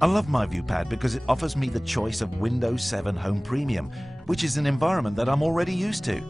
I love my ViewPad because it offers me the choice of Windows 7 Home Premium, which is an environment that I'm already used to.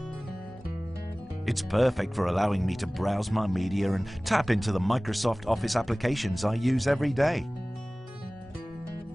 It's perfect for allowing me to browse my media and tap into the Microsoft Office applications I use every day.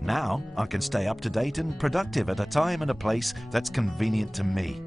Now I can stay up to date and productive at a time and a place that's convenient to me.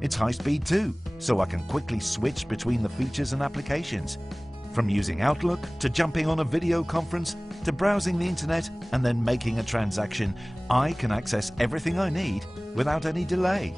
It's high speed too, so I can quickly switch between the features and applications. From using Outlook to jumping on a video conference to browsing the internet and then making a transaction, I can access everything I need without any delay.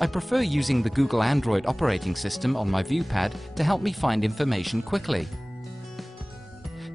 I prefer using the Google Android operating system on my ViewPad to help me find information quickly.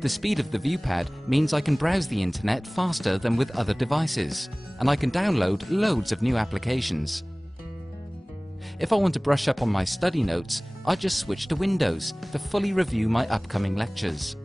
The speed of the ViewPad means I can browse the internet faster than with other devices, and I can download loads of new applications. If I want to brush up on my study notes, I just switch to Windows to fully review my upcoming lectures.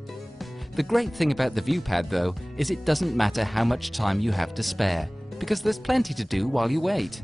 The great thing about the ViewPad though is it doesn't matter how much time you have to spare, because there's plenty to do while you wait.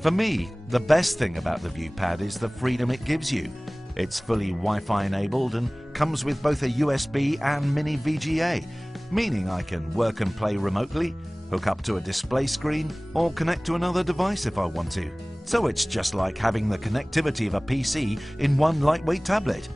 For me, the best thing about the ViewPad is the freedom it gives you. It's fully Wi-Fi enabled and comes with both a USB and mini VGA, meaning I can work and play remotely, hook up to a display screen, or connect to another device if I want to. So it's just like having the connectivity of a PC in one lightweight tablet.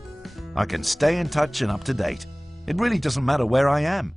I can stay in touch and up to date. It really doesn't matter where I am.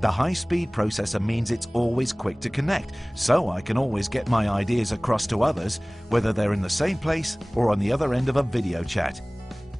The high-speed processor means it's always quick to connect, so I can always get my ideas across to others, whether they're in the same place or on the other end of a video chat.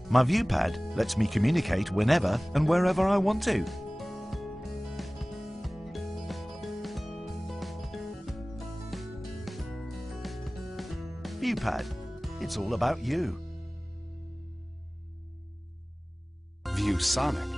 My ViewPad lets me communicate whenever and wherever I want to. ViewPad, it's all about you. ViewSonic